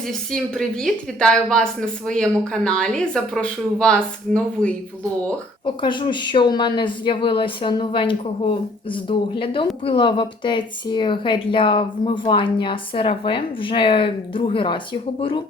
Друзі, всім привіт! Вітаю вас на своєму каналі. Запрошую вас в новий влог. Покажу, що у мене з'явилося новенького з догляду. Купила в аптеці гель для вмивання CeraVe. Вже другий раз його беру.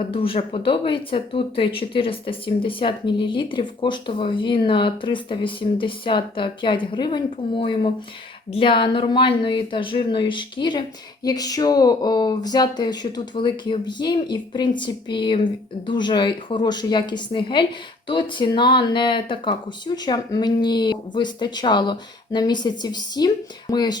Дуже подобається. Тут 470 мл, коштував він 385 гривень, по-моєму. Для нормальної та жирної шкіри. Якщо о, взяти, що тут великий об'єм і, в принципі, дуже хороший якісний гель, то ціна не така кусюча. Мені вистачало на місяців сім. Ми з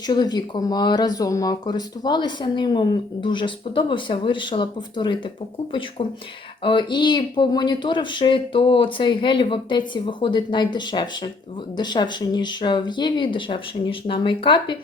чоловіком разом користувалися ним, дуже сподобався, вирішила повторити покупочку. І помоніторивши, то цей гель в аптеці виходить найдешевше, дешевше, ніж в Єві, дешевше, ніж на мейкапі.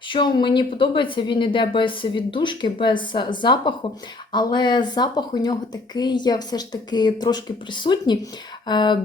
Що мені подобається, він іде без віддушки, без запаху, але запах у нього такий, все ж таки трошки присутній,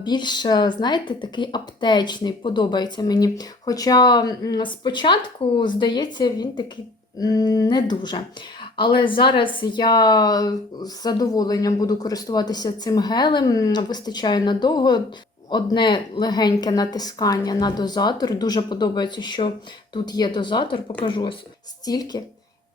більш, знаєте, такий аптечний, подобається мені. Хоча спочатку, здається, він такий не дуже. Але зараз я з задоволенням буду користуватися цим гелем, вистачає надовго. Одне легеньке натискання на дозатор. Дуже подобається, що тут є дозатор. Покажу ось стільки.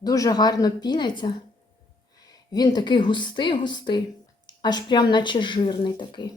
Дуже гарно піниться. Він такий густий-густий, аж прям наче жирний такий.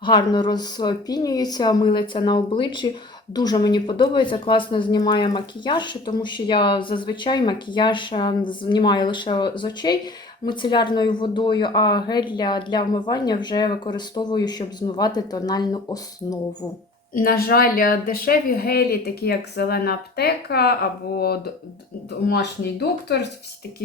Гарно розпінюється, милиться на обличчі. Дуже мені подобається, класно знімає макіяж, тому що я зазвичай макіяж знімаю лише з очей мицелярною водою, а гель для, для вмивання вже використовую, щоб змивати тональну основу. На жаль, дешеві гелі, такі як зелена аптека або домашній доктор, всі такі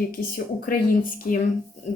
якісь українські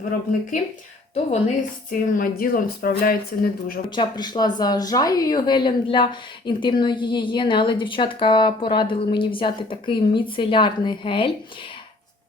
виробники то вони з цим ділом справляються не дуже. Хоча прийшла за жаєю гелем для інтимної гігієни, але дівчатка порадили мені взяти такий міцелярний гель.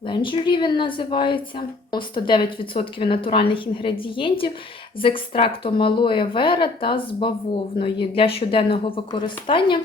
Ленджері він називається. 109% натуральних інгредієнтів з екстрактом алоє вера та з бавовної для щоденного використання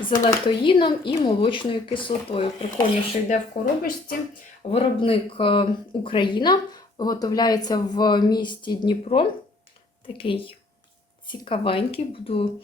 з елатоїном і молочною кислотою. Прикольно, що йде в коробочці. Виробник е, Україна виготовляється в місті Дніпро. Такий цікавенький, буду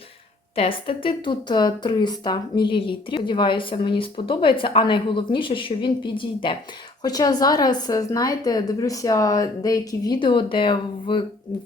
тестити. Тут 300 мл. Сподіваюся, мені сподобається, а найголовніше, що він підійде. Хоча зараз, знаєте, дивлюся деякі відео, де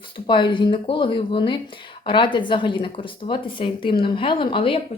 вступають гінекологи, вони радять взагалі не користуватися інтимним гелем, але я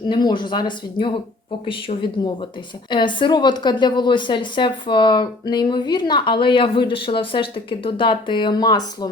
не можу зараз від нього поки що відмовитися. Е, сироватка для волосся Альсеф е, неймовірна, але я вирішила все ж таки додати масло.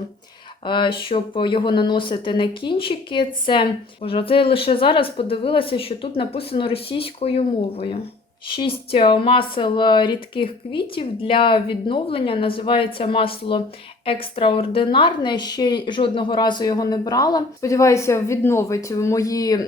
Е, щоб його наносити на кінчики, це Боже, це лише зараз подивилася, що тут написано російською мовою. Шість масел рідких квітів для відновлення. Називається масло екстраординарне. Ще жодного разу його не брала. Сподіваюся, відновить мої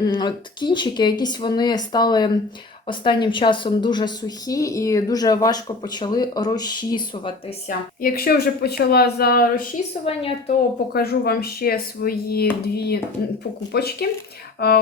кінчики, якісь вони стали останнім часом дуже сухі і дуже важко почали розчісуватися. Якщо вже почала за розчісування, то покажу вам ще свої дві покупочки.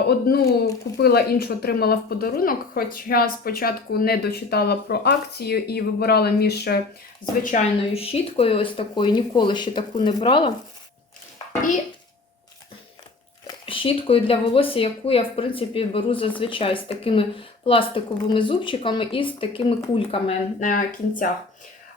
Одну купила, іншу отримала в подарунок, хоча спочатку не дочитала про акцію і вибирала між звичайною щіткою, ось такою, ніколи ще таку не брала. І щіткою для волосся, яку я, в принципі, беру зазвичай з такими пластиковими зубчиками і з такими кульками на кінцях.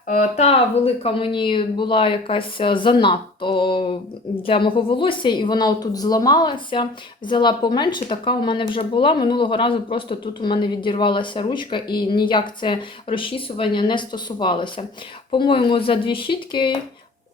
Е, та велика мені була якась занадто для мого волосся, і вона отут зламалася. Взяла поменше, така у мене вже була. Минулого разу просто тут у мене відірвалася ручка і ніяк це розчісування не стосувалося. По-моєму, за дві щітки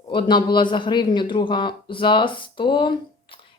одна була за гривню, друга за 100.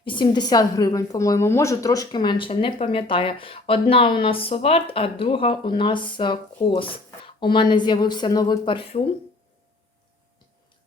80 гривень, по-моєму, може трошки менше, не пам'ятаю. Одна у нас соварт, а друга у нас е, кос. У мене з'явився новий парфюм.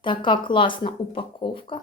Така класна упаковка.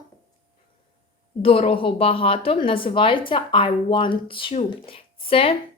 Дорого багато. Називається I Want To. Це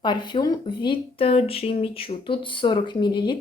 парфюм від е, Jimmy Choo. Тут 40 мл.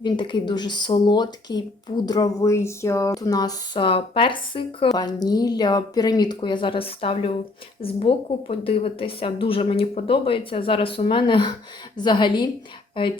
Він такий дуже солодкий, пудровий. Е, тут у нас е, персик, ваніль. Пірамідку я зараз ставлю збоку, подивитися. Дуже мені подобається. Зараз у мене взагалі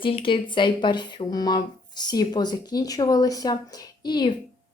тільки цей парфюм. всі позакінчувалися. І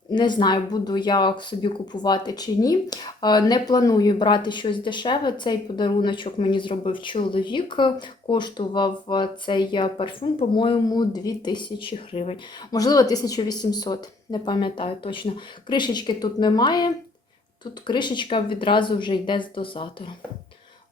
не знаю, буду я собі купувати чи ні. Е, Не планую брати щось дешеве. Цей подаруночок мені зробив чоловік. Коштував е, цей е, парфюм, по-моєму, 2000 гривень. Можливо, 1800, не пам'ятаю точно. Кришечки тут немає. Тут кришечка відразу вже йде з дозатором.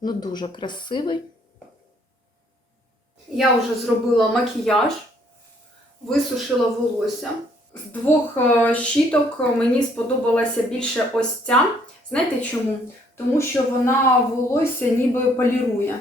Ну, дуже красивий. Я вже зробила макіяж, висушила волосся. З двох е, щіток мені сподобалася більше ось ця. Знаєте чому? Тому що вона волосся ніби полірує.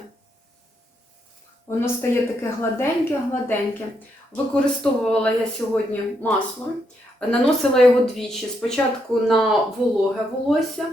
Воно стає таке гладеньке-гладеньке. Використовувала я сьогодні масло, наносила його двічі. Спочатку на вологе волосся,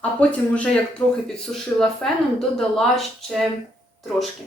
а потім, уже як трохи підсушила феном, додала ще трошки.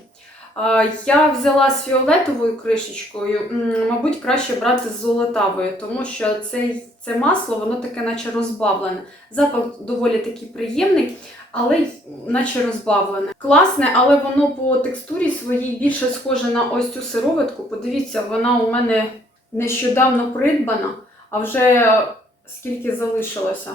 Я взяла з фіолетовою кришечкою, мабуть, краще брати з золотавою, тому що цей, це масло, воно таке, наче розбавлене. Запах доволі такий приємний, але наче розбавлене. Класне, але воно по текстурі своїй більше схоже на ось цю сироватку. Подивіться, вона у мене нещодавно придбана, а вже скільки залишилося.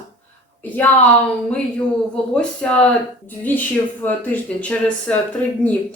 Я мию волосся двічі в тиждень через е, три дні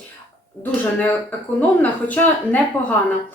дуже неекономна, хоча непогана.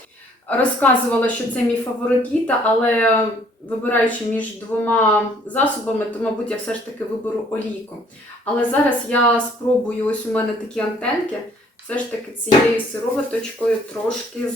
Розказувала, що це мій фаворит літа, але вибираючи між двома засобами, то, мабуть, я все ж таки виберу олійку. Але зараз я спробую ось у мене такі антенки, все ж таки цією сироваточкою трошки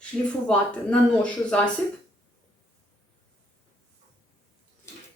зашліфувати. Наношу засіб.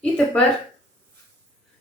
І тепер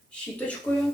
щіточкою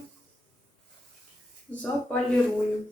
запалірую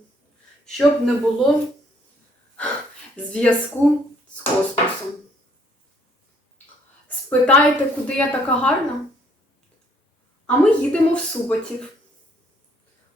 щоб не було зв'язку з космосом. Спитаєте, куди я така гарна? А ми їдемо в Суботів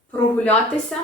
прогулятися,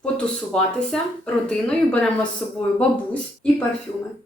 потусуватися родиною, беремо з собою бабусь і парфюми.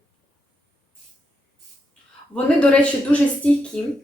Вони, до речі, дуже стійкі.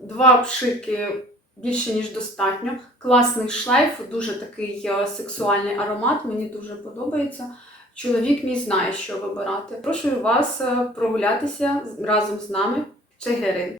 Два пшики більше, ніж достатньо. Класний шлейф, дуже такий е, сексуальний аромат, мені дуже подобається. Чоловік мій знає, що вибирати. Прошу вас е, прогулятися разом з нами. Чигирин.